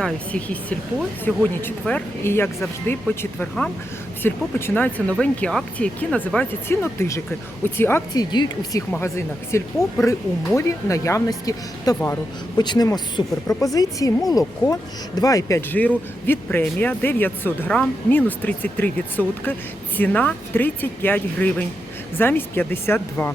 Вітаю всіх із Сільпо. Сьогодні четвер, і як завжди, по четвергам в Сільпо починаються новенькі акції, які називаються цінотижики. Оці акції діють у всіх магазинах Сільпо при умові наявності товару. Почнемо з суперпропозиції. Молоко 2,5 жиру від премія 900 грам, мінус 33%, ціна 35 гривень замість 52.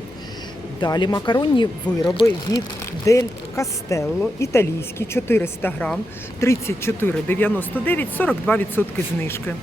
Далі макаронні вироби від Дель Кастелло, італійські 400 грам, 34,99, 42% знижки,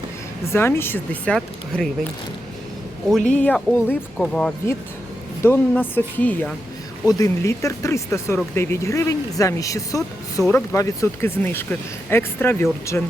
замість 60 гривень. Олія оливкова від Донна Софія. 1 літр 349 гривень, замість 600, 42% знижки. Екстра Virgin.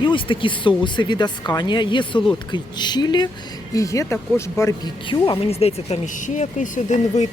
І ось такі соуси від Асканія. Є солодкий чілі і є також барбекю. А мені здається, там іще якийсь один вид.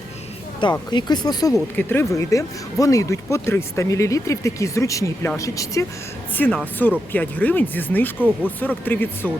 Так, і кисло-солодкий, три види. Вони йдуть по 300 мл такій зручній пляшечці. Ціна 45 гривень зі знижкою ого, 43%.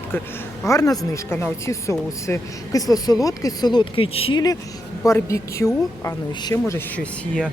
Гарна знижка на оці соуси. Кисло-солодкий, солодкий чілі, барбекю. А ну ще може щось є.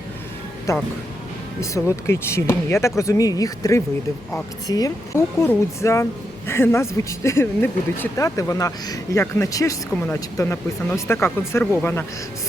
Так, і солодкий чилі. Ні, я так розумію, їх три види в акції. Кукурудза. Назву не буду читати, вона як на чешському, начебто написано. Ось така консервована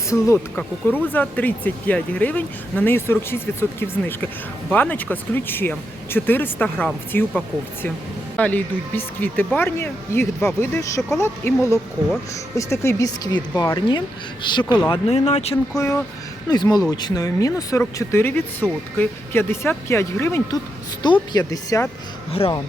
солодка кукуруза, 35 гривень, на неї 46% знижки. Баночка з ключем 400 грам в цій упаковці. Далі йдуть бісквіти барні, їх два види шоколад і молоко. Ось такий бісквіт барні з шоколадною начинкою, ну і з молочною. Мінус 44%, 55 гривень, тут 150 грам.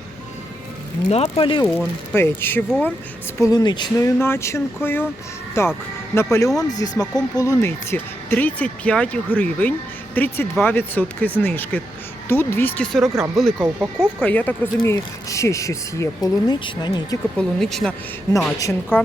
Наполеон печиво з полуничною начинкою. Так, Наполеон зі смаком полуниці 35 гривень, 32% знижки. Тут 240 грам, велика упаковка. Я так розумію, ще щось є. Полунична, ні, тільки полунична начинка.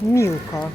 Мілка,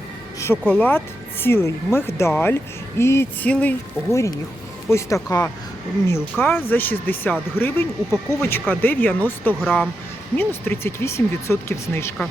шоколад, цілий мигдаль і цілий горіх. Ось така мілка за 60 гривень, упаковочка 90 грам, мінус 38% знижка.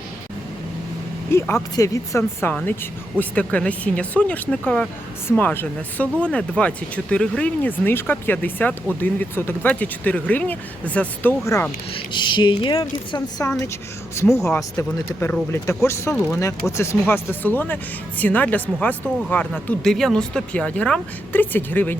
І акція від Сансанич. Ось таке насіння соняшника, смажене, солоне, 24 гривні, знижка 51%. 24 гривні за 100 грам. Ще є від Сансанич. Смугасте вони тепер роблять. Також солоне. Оце смугасте солоне. Ціна для смугастого гарна. Тут 95 грам, 30 гривень.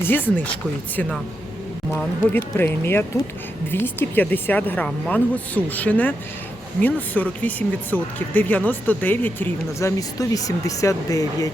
Зі знижкою ціна. Манго від премія. Тут 250 грам. Манго сушене. Мінус 48%, 99 рівно, замість 189.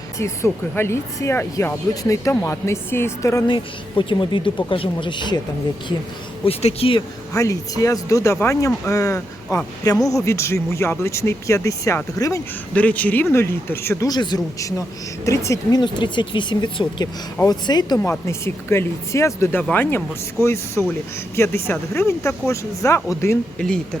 Ці соки Галіція, яблучний, томатний з цієї сторони. Потім обійду, покажу, може ще там які. Ось такі Галіція з додаванням е, а, прямого віджиму яблучний 50 гривень. До речі, рівно літр, що дуже зручно. 30, мінус 38%. А оцей томатний сік Галіція з додаванням морської солі 50 гривень також за 1 літр.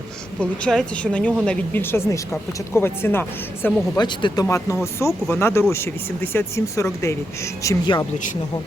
Получається, що на нього навіть більша знижка. Початкова ціна самого, бачите, томатного соку, вона дорожча 87,49, чим яблучного.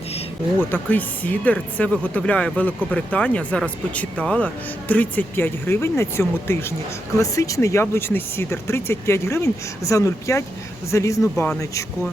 О, такий сідер. Це виготовляє Великобританія. Зараз почитала 35 гривень на цьому тижні. Класичний яблучний сідер 35 гривень за 0,5 залізну баночку.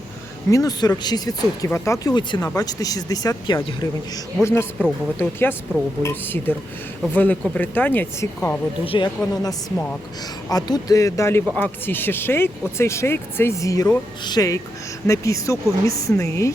Мінус 46%, а так його ціна, бачите, 65 гривень. Можна спробувати. От я спробую сідер. Великобританія цікаво, дуже як воно на смак. А тут е, далі в акції ще шейк. Оцей шейк це Зіро шейк. Напій соку місний.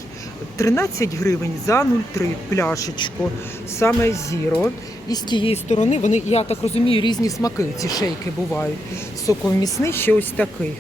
13 гривень за 0,3 пляшечку. Саме Зіро. І з тієї сторони вони, я так розумію, різні смаки ці шейки бувають. Соковмісний ще ось такий.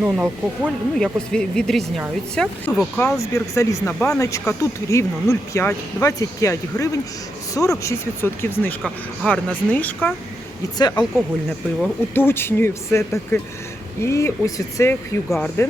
Нон-алкоголь, ну якось ві- відрізняються. Вокалсберг, залізна баночка, тут рівно 0,5, 25 гривень, 46% знижка. Гарна знижка. І це алкогольне пиво. Уточнюю все-таки. І ось Hugh Garden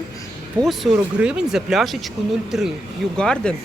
по 40 гривень за пляшечку 0,3. Hugh Garden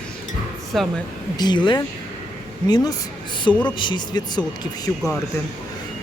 саме біле, мінус 46% Hugh Garden.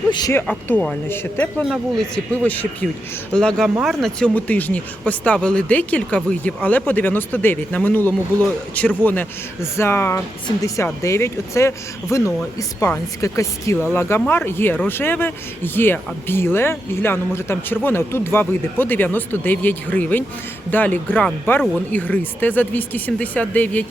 Ну, ще актуально, ще тепло на вулиці, пиво ще п'ють. Лагамар на цьому тижні поставили декілька видів, але по 99. На минулому було червоне за 79. Оце вино іспанське кастіла Лагамар. Є рожеве, є біле. І гляну, може там червоне. Тут два види по 99 гривень. Далі Гран Барон ігристе за 279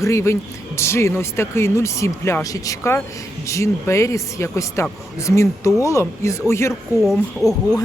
гривень. Джин ось такий 0,7 пляшечка. Джін Беріс, якось так, з мінтолом і з огірком. Ого,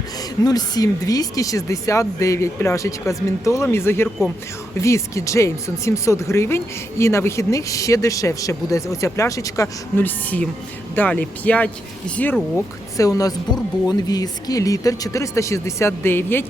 07 269 пляшечка з мінтолом і з огірком. Віскі Джеймсон 700 гривень. І на вихідних ще дешевше буде оця пляшечка 07. Далі 5 зірок. Це у нас бурбон, віскі, літр 469.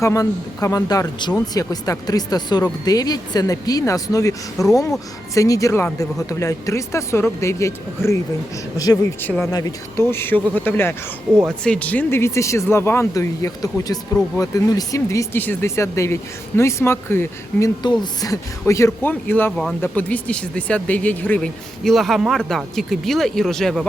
Коман- Командар Джонс, якось так, 349. Це напій на основі рому. Це Нідерланди виготовляють 349 гривень. Вже вивчила навіть хто що виготовляє. О, а цей джин, дивіться, ще з лавандою є, хто хоче спробувати. 07 269. Ну і смаки. Мінтол з огірком і лаванда по 269 гривень. І лагамар, да, тільки біла і рожева в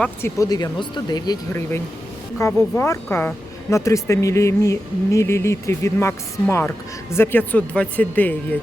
акції по 99 гривень. Кавоварка на 300 мл від Max Mark за 529.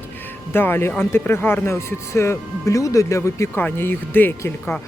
Далі антипригарне ось це блюдо для випікання, їх декілька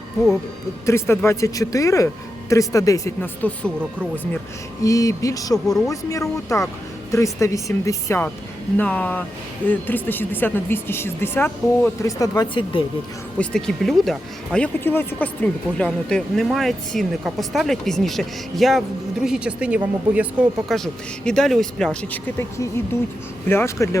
по 324, 310 на 140 розмір. І більшого розміру, так, 380 на е, 360 на 260 по 329. Ось такі блюда. А я хотіла цю кастрюлю поглянути. Немає цінника, поставлять пізніше. Я в другій частині вам обов'язково покажу. І далі ось пляшечки такі йдуть. Пляшка для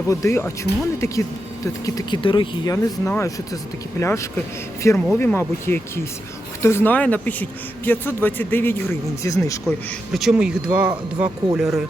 води. А чому вони такі, такі, такі дорогі? Я не знаю, що це за такі пляшки. Фірмові, мабуть, якісь. Хто знає, напишіть 529 гривень зі знижкою. Причому їх два, два кольори.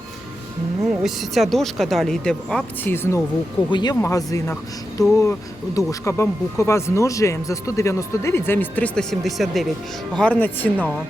Ну, ось ця дошка далі йде в акції знову. У кого є в магазинах, то дошка бамбукова з ножем за 199 замість 379. Гарна ціна.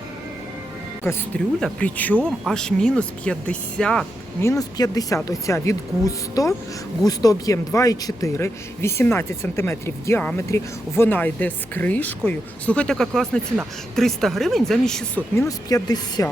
Кастрюля, причому аж мінус 50. Мінус 50. Оця від Густо. Густо об'єм 2,4, 18 см в діаметрі. Вона йде з кришкою. Слухайте, яка класна ціна. 300 гривень замість 600, мінус 50.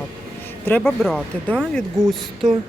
Треба брати, да, від Густо.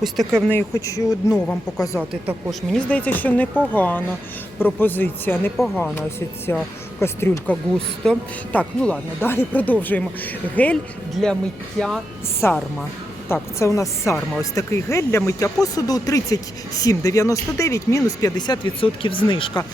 Ось таке в неї хочу дно вам показати також. Мені здається, що непогана пропозиція, непогана ось ця кастрюлька густо. Так, ну ладно, далі продовжуємо. Гель для миття сарма. Так, це у нас сарма. Ось такий гель для миття посуду 37,99, мінус 50% знижка.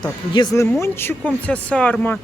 Так, є з лимончиком ця сарма,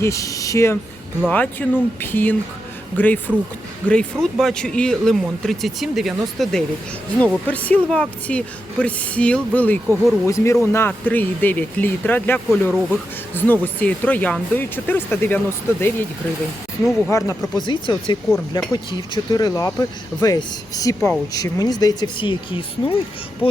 є ще платінум, пінк, грейпфрут. Грейпфрут бачу і лимон 37,99. Знову персіл в акції. Персіл великого розміру на 3,9 літра для кольорових. Знову з цією трояндою 499 гривень. Знову гарна пропозиція. Оцей корм для котів, 4 лапи, весь, всі паучі. Мені здається, всі, які існують, по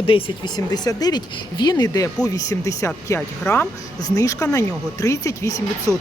10,89. Він іде по 85 грам. Знижка на нього 38%.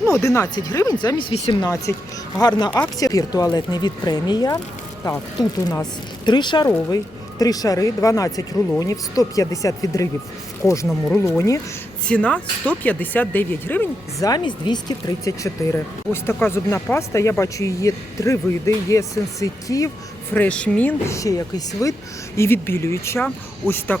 Ну, 11 гривень замість 18. Гарна акція. Пір туалетний від премія. Так, тут у нас тришаровий. Три шари, 12 рулонів, 150 відривів в кожному рулоні. Ціна 159 гривень замість 234. Ось така зубна паста. Я бачу її три види. Є сенситив, фрешмін, ще якийсь вид і відбілююча. Ось так,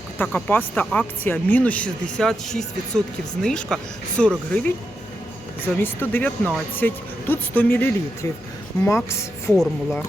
така паста, акція, мінус 66% знижка, 40 гривень замість 119. Тут 100 мл. Макс формула.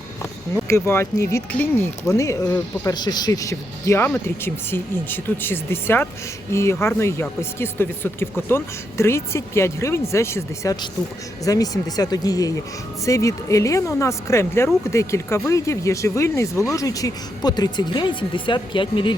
Ну, киватні від клінік. Вони, е, по-перше, ширші в діаметрі, ніж всі інші. Тут 60 і гарної якості. 100% котон, 35 гривень за 60 штук, замість 71. Це від Елен у нас крем для рук, декілька видів, є живильний, зволожуючий по 30 гривень 75 мл.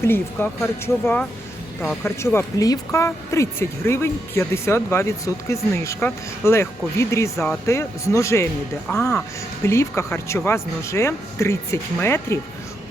Плівка харчова. Так, харчова плівка 30 гривень, 52% знижка. Легко відрізати з ножем іде. А, плівка харчова з ножем 30 метрів.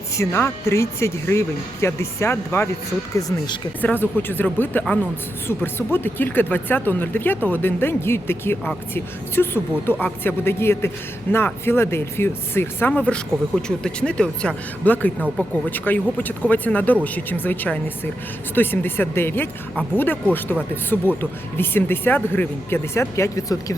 Ціна 30 гривень, 52% знижки. Зразу хочу зробити анонс суперсуботи. Тільки 20.09 один день діють такі акції. В цю суботу акція буде діяти на Філадельфію сир, саме вершковий. Хочу уточнити, оця блакитна упаковочка. Його початкова ціна дорожча, ніж звичайний сир. 179, а буде коштувати в суботу 80 гривень, 55%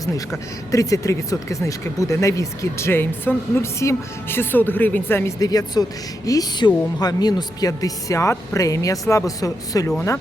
знижка. 33% знижки буде на віскі Джеймсон 07, 600 гривень замість 900. І сьомга мінус 50, премія слабосольона.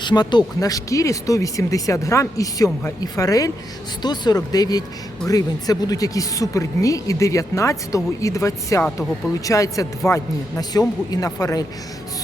Шматок на шкірі 180 грам і сьомга, і форель 149 гривень. Це будуть якісь супердні і 19-го, і 20-го. Получається два дні на сьомгу і на форель.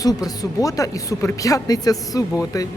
Супер субота і супер п'ятниця з суботою.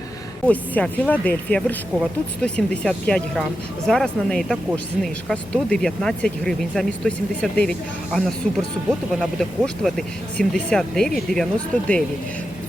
Ось ця Філадельфія вершкова, тут 175 грам. Зараз на неї також знижка 119 гривень замість 179, а на суперсуботу вона буде коштувати 79,99.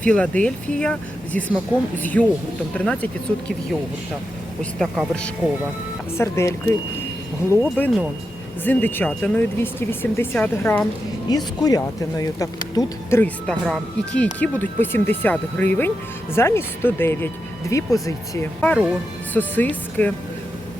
Філадельфія зі смаком з йогуртом, 13% йогурта. Ось така вершкова. Сардельки глобино з індичатиною 280 грам і з курятиною. Так, тут 300 грам. І ті, і ті будуть по 70 гривень замість 109. Дві позиції. Паро, сосиски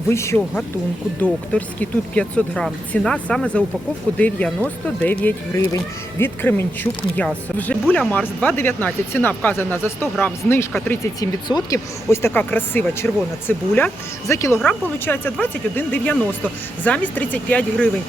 вищого гатунку, докторські, тут 500 грам. Ціна саме за упаковку 99 гривень. Від Кременчук м'ясо. Вже буля Марс 2,19. Ціна вказана за 100 грам, знижка 37%. Ось така красива червона цибуля. За кілограм виходить 21,90 замість 35 гривень.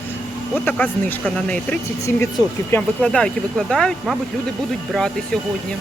От така знижка на неї 37%. Прям викладають і викладають. Мабуть, люди будуть брати сьогодні.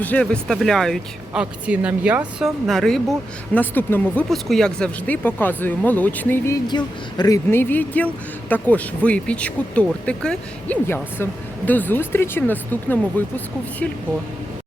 Вже виставляють акції на м'ясо, на рибу. В наступному випуску, як завжди, показую молочний відділ, рибний відділ, також випічку, тортики і м'ясо. До зустрічі в наступному випуску в Сільпо.